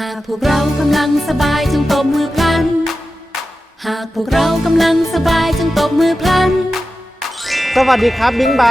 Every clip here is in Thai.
หากพวกเรากำลังสบายจงตบมือพลัน หากพวกเรากำลังสบายจงตบมือพลัน สวัสดีครับบิงบ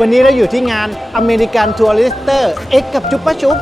วันนี้เราอยู่ที่งานอเมริกันทัวริสเตอร์เอ็กกับจุ๊บปะจุ๊บ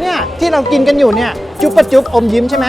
เนี่ยที่เรากินกันอยู่เนี่ยจุ๊บปะจุ๊บอมยิ้มใช่ไหม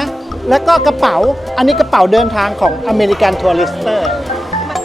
แล้วก็กระเป๋าอันนี้กระเป๋าเดินทางของอเมริกันทัวริสเตอร์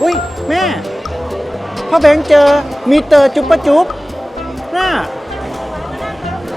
อุ้ยแม่พ่อแบงค์เจอมีเตอร์จุ๊บปะจุ๊บน่า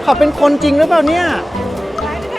เขาเป็นคนจริงหรือเปล่าเนี่ย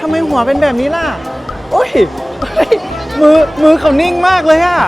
ำไมหัวเป็นแบบนี้ล่ะโอ้ยเฮ้ยมือมือเขานิ่งมากเลยอะ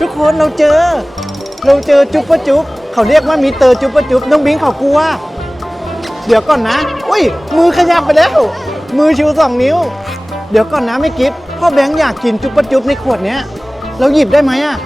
ทุกคนเราเจอ เราเจอจุ๊บปะจุ๊บเขาเรียกว่ามีเตอร์จุ๊บปะจุ๊บน้องบิงเขากลัว เดี๋ยวก่อนนะอุ้ย มือขยับไปแล้ว มือชูสองนิ้ว เดี๋ยวก่อนนะไม่กิฟพ่อแบงค์อยากกินจุ๊บปะจุ๊บในขวดเนี้ยเราหยิบได้ไหมอะ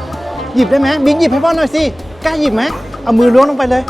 หยิบได้ไหมบิงหยิบให้พ่อหน่อยสิกล้าหยิบไหมเอามือล้วงลงไปเลย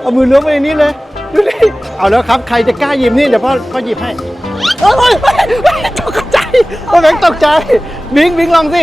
เอามือล้วงไปในนี้เลย ดูดิเอาแล้วครับ ใครจะกล้าหยิบนี่เดี๋ยวพ่อพ่อหยิบให้เอ้ยเอ้ยเอ้ยเอ้ยตกใจพ่อแบงค์ตกใจบิงบิงลองสิ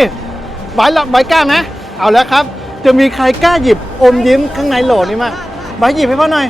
ใบายละใบายกล้านะ เอาแล้วครับ จะมีใครกล้าหยิบอมยิ้มข้างในโหลนี่มั้งใบายหยิบให้พ่อหน่อย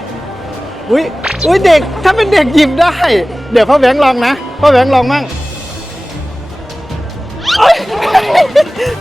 อุ้ยอุ้ยเด็กถ้าเป็นเด็กหยิบได้ เดี๋ยวพ่อแบงค์ลองนะพ่อแบงค์ลองมั่งเอ้ย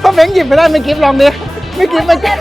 พ่อแบงค์หยิบไปได้ไม่กิฟลองดิไม่กิฟไม่กิฟ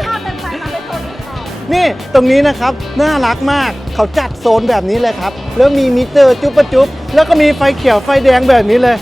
นี่ตรงนี้นะครับน่ารักมากเขาจัดโซนแบบนี้เลยครับ แล้วมีมิเตอร์จุ๊บปะจุ๊บแล้วก็มีไฟเขียวไฟแดงแบบนี้เลย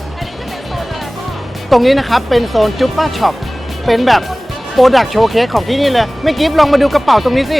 ตรงนี้นะครับเป็นโซนจุ๊บป้าช็อปเป็นแบบโปรดักโชว์เคสของที่นี่เลยไม่กิฟลองมาดูกระเป๋าตรงนี้สิ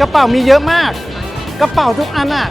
กระเป๋ามีเยอะมาก กระเป๋าทุกอันอะ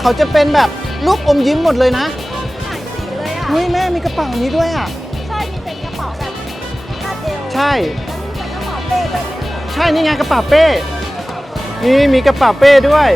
เขาจะเป็นแบบรูปอมยิ้มหมดเลยนะหลายสีเลยอะเฮ้ยแม่มีกระเป๋านี้ด้วยอะใช่มีเป็นกระเป๋าแบบคาดเอวใช่ แล้วมีเป็นกระเป๋าเป้ด้วยใช่นี่ไงกระเป๋าเป้ นี่มีกระเป๋าเป้ด้วย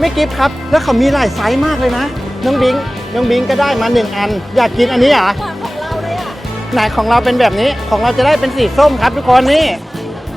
ไม่กิฟครับ แล้วเขามีหลายไซส์มากเลยนะ น้องบิงน้องบิงก็ได้มาหนึ่งอัน อยากกินอันนี้เหรอเหมือนของเราเลยอะไหนของเราเป็นแบบนี้ ของเราจะได้เป็นสีส้มครับ ทุกคนนี่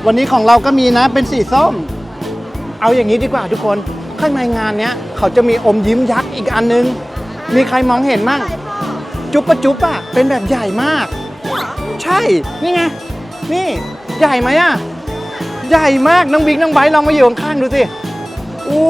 วันนี้ของเราก็มีนะเป็นสีส้ม เอาอย่างนี้ดีกว่าทุกคน ข้างในงานเนี้ยเขาจะมีอมยิ้มยักษ์อีกอันนึง มีใครมองเห็นมั่งใช่พ่อจุ๊บปะจุ๊บอะเป็นแบบใหญ่มากเหรอใช่ นี่ไง นี่ ใหญ่ไหมอะ ใหญ่มากน้องบิ๊กน้องไบร์ทลองมาอยู่ข้างๆดูสิอู้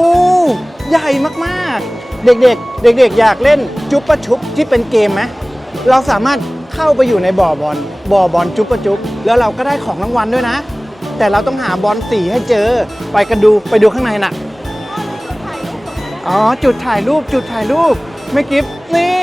ใหญ่มากๆ เด็กๆ เด็กๆ อยากเล่นจุ๊บปะจุ๊บที่เป็นเกมไหมเราสามารถเข้าไปอยู่ในบ่อบอลบ่อบอลจุ๊บปะจุ๊บแล้วเราก็ได้ของรางวัลด้วยนะ แต่เราต้องหาบอลสีให้เจอไปกันดูไปดูข้างในน่ะอ๋อจุดถ่ายรูปจุดถ่ายรูปไม่กิฟนี่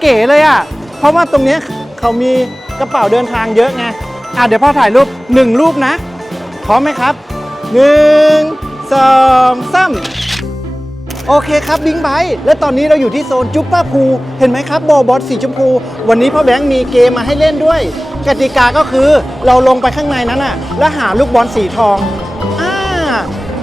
เก๋ๆเลยอะเพราะว่าตรงนี้เขามีกระเป๋าเดินทางเยอะไงอะเดี๋ยวพ่อถ่ายรูปหนึ่งรูปนะ พร้อมไหมครับหนึ่งสองสามโอเคครับบิงไบค์และตอนนี้เราอยู่ที่โซนจุ๊บป้าภูเห็นไหมครับโบบอลสีชมพู วันนี้พ่อแบงค์มีเกมมาให้เล่นด้วย กติกาก็คือเราลงไปข้างในนั้นน่ะ แล้วหาลูกบอลสีทองอ่า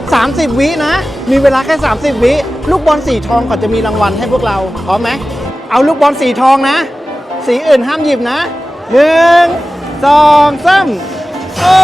30 วินะ มีเวลาแค่ 30 วิลูกบอลสีทองเขาจะมีรางวัลให้พวกเราพร้อมไหมเอาลูกบอลสีทองนะ สีอื่นห้ามหยิบนะหนึ่งสองสาม โอ้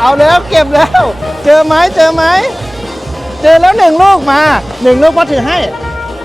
เอาแล้วเก็บแล้ว เจอไหมเจอไหมเจอแล้วหนึ่งลูกมาหนึ่งลูกพ่อถือให้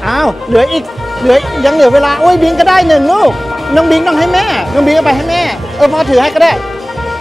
อ้าวเหลืออีกเหลือยังเหลือเวลาโอ้ยบิงก็ได้หนึ่งลูกน้องบิงต้องให้แม่น้องบิงเอาไปให้แม่เออพ่อถือให้ก็ได้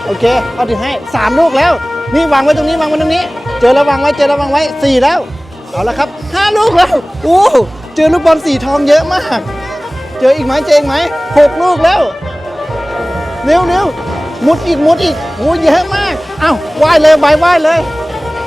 โอเคพ่อถือให้สามลูกแล้ว นี่วางไว้ตรงนี้วางไว้ตรงนี้ เจอแล้ววางไว้เจอแล้ววางไว้สี่แล้วเอาละครับห้าลูกแล้วโอ้เจอลูกบอลสีทองเยอะมาก เจออีกไหมเจออีกไหมหกลูกแล้วเร็วเร็ว มุดอีกมุดอีกโอ้เยอะมากเอ้าว่ายเลยใบายว่ายเลย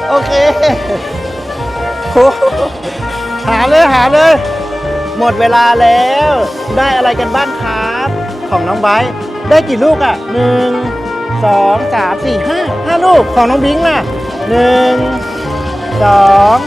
โอเคโอ้หาเลยหาเลย หมดเวลาแล้ว ได้อะไรกันบ้างครับ ของน้องไบร์ได้กี่ลูกอะหนึ่งสองสามสี่ห้าห้าลูกของน้องบิงล่ะหนึ่งสอง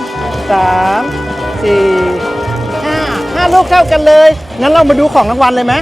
สามสี่ห้าห้าลูกเท่ากันเลย งั้นเรามาดูของรางวัลเลยไหม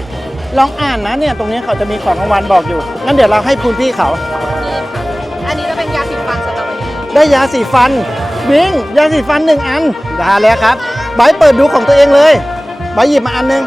ลองอ่านนะเนี่ยตรงนี้เขาจะมีของรางวัลบอกอยู่งั้นเดี๋ยวเราให้คุณพี่เขา อันนี้จะเป็นยาสีฟันสำหรับวันนี้ได้ยาสีฟัน บิงยาสีฟันหนึ่งอันได้แล้วครับไบร์ทเปิดดูของตัวเองเลยไบร์ทหยิบมาอันหนึง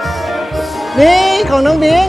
นี่ของน้องบิง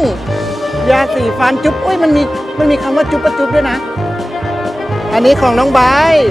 ยาสีฟันจุ๊บอุ้ยมันมีมันมีคำว่าจุ๊บปะจุ๊บด้วยนะ อันนี้ของน้องไบร์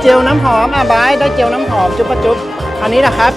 ทเจลน้ำหอมอะไบร์ทได้เจลน้ำหอมจุ๊บปะจุ๊บอันนี้นะครับ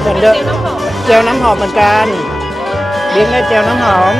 เหมือนเดิมเจลน้ำหอมเหมือนกัน บิงได้เจลน้ำหอม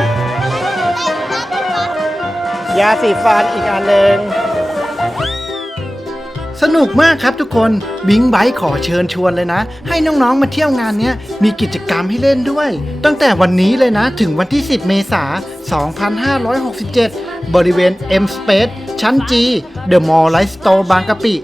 ยาสีฟันอีกอันหนึ่งสนุกมากครับทุกคนบิงไบค์ขอเชิญชวนเลยนะ ให้น้องๆมาเที่ยวงานเนี้ยมีกิจกรรมให้เล่นด้วย ตั้งแต่วันนี้เลยนะถึงวันที่ 10 เมษายน 2567 บริเวณ M Space ชั้น G The Mall Light Store บางกะปิ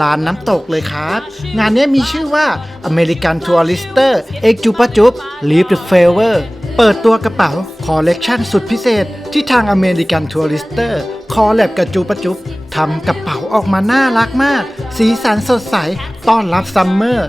ลานน้ำตกเลยครับ งานนี้มีชื่อว่า American Tourister X จุปะจุบ Leave the Favor เปิดตัวกระเป๋าคอลเลกชันสุดพิเศษที่ทาง American Tourister คอแลบกับจูปะจุบทำกระเป๋าออกมาน่ารักมาก สีสันสดใส ต้อนรับซัมเมอร์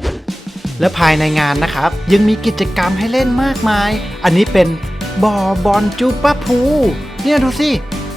และภายในงานนะครับ ยังมีกิจกรรมให้เล่นมากมาย อันนี้เป็นบอบอลจูปะพู เนี่ยดูสิ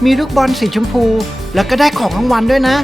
มีลูกบอลสีชมพู แล้วก็ได้ของรางวัลด้วยนะ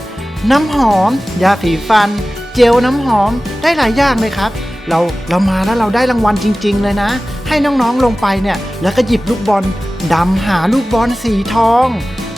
น้ำหอม ยาสีฟัน เจลน้ำหอมได้หลายอย่างเลยครับ เราเรามาแล้วเราได้รางวัลจริง ๆ เลยนะ ให้น้องๆลงไปเนี่ยแล้วก็หยิบลูกบอลดำหาลูกบอลสีทอง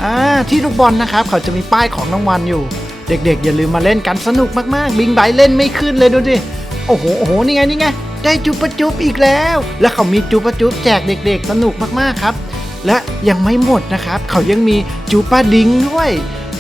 อ่าที่ลูกบอลนะครับ เขาจะมีป้ายของรางวัลอยู่ เด็กๆ อย่าลืมมาเล่นกันสนุกมากๆ บิงไบเล่นไม่ขึ้นเลยดูดิโอ้โหโอ้โหนี่ไงนี่ไงได้จุบปจุบอีกแล้ว แล้วเขามีจุบปจุบแจกเด็ก ๆ สนุกมากๆครับ และยังไม่หมดนะครับ เขายังมีจูปาดิงด้วย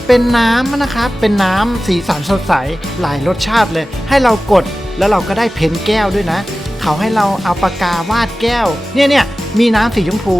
เป็นน้ำนะครับ เป็นน้ำสีสันสดใสหลายรสชาติเลย ให้เรากด แล้วเราก็ได้เพนแก้วด้วยนะ เขาให้เราเอาปากกาวาดแก้ว เนี่ยเนี่ยมีน้ำสีชมพู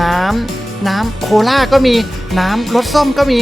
น้ำน้ำโคลาก็มีน้ำรสส้มก็มี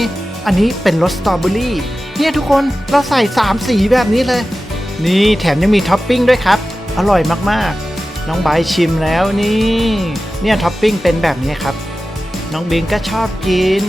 อันนี้เป็นรสสตรอเบอรี่เนี่ยทุกคนเราใส่ 3 สีแบบนี้เลย นี่แถมยังมีท็อปปิ้งด้วยครับ อร่อยมากๆ น้องไบร์ทชิมแล้วนี่ เนี่ยท็อปปิ้งเป็นแบบนี้ครับ น้องบิงก็ชอบกิน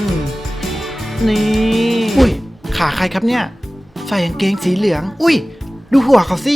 นี่ อุ้ยขาใครครับเนี่ย ใส่กางเกงสีเหลือง อุ้ย ดูหัวเขาสิ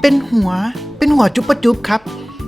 เป็นหัว เป็นหัวจุบปะจุบครับ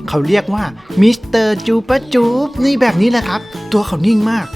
เขาเรียกว่ามิสเตอร์จูปะจุบนี่แบบนี้แหละครับ ตัวเขานิ่งมาก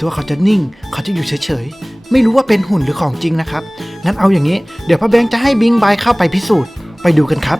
ตัวเขาจะนิ่ง เขาจะอยู่เฉยๆ ไม่รู้ว่าเป็นหุ่นหรือของจริงนะครับ งั้นเอาอย่างนี้ เดี๋ยวพ่อแบงค์จะให้บิงบายเข้าไปพิสูจน์ ไปดูกันครับ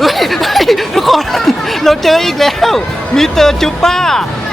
เฮ้ยทุกคน เราเจออีกแล้ว มีเตอร์จุปป้า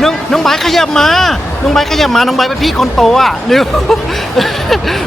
น้องน้องไบขยับมา น้องไบขยับมา น้องไบเป็นพี่คนโตอะเร็ว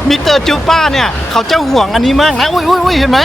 มีเตอร์จุปป้าเนี่ย เขาเจ้าห่วงอันนี้มากนะ อุ้ยอุ้ยอุ้ยเห็นไหม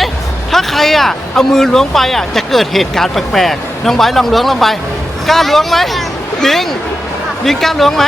ถ้าใครอะ เอามือล้วงไปอะ จะเกิดเหตุการณ์แปลกๆ น้องไบลองล้วงลงไป กล้าล้วงไหมบิงบิงกล้าล้วงไหม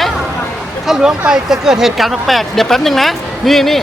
ถ้าล้วงไปจะเกิดเหตุการณ์แปลกๆ เดี๋ยวแป๊บนึงนะ นี่นี่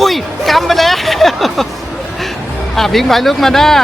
อุ้ยกำไปแล้ว อะพิงค์ไปลุกมาได้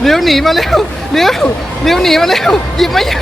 เลี้ยวหนีมาเร็วเร็วเลี้ยวหนีมาเร็วหยิบไม่หยิบ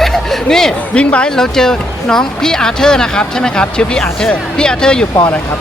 นี่บิงไบเราเจอน้องพี่อาร์เธอร์นะครับใช่ไหมครับชื่อพี่อาร์เธอร์พี่อาร์เธอร์อยู่ปออะไรครับ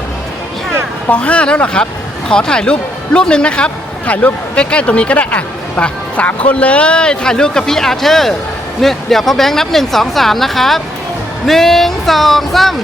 ปห้าแล้วเหรอครับ ขอถ่ายรูปรูปหนึ่งนะครับ ถ่ายรูปใกล้ๆตรงนี้ก็ได้อะไปสามคนเลย ถ่ายรูปกับพี่อาร์เธอร์เนี่ยเดี๋ยวพ่อแบงค์นับหนึ่งสองสามนะครับหนึ่งสองสาม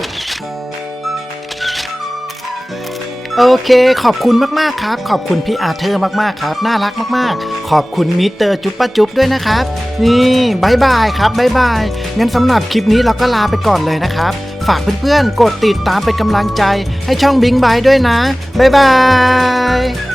โอเค ขอบคุณมากๆครับ ขอบคุณพี่อาเธอร์มากๆครับ น่ารักมากๆ ขอบคุณมิสเตอร์จุ๊บปะจุ๊บด้วยนะครับ นี่บายบายครับบายบายงั้นสำหรับคลิปนี้เราก็ลาไปก่อนเลยนะครับ ฝากเพื่อนๆ กดติดตามเป็นกำลังใจให้ช่องบิงบายด้วยนะบายบาย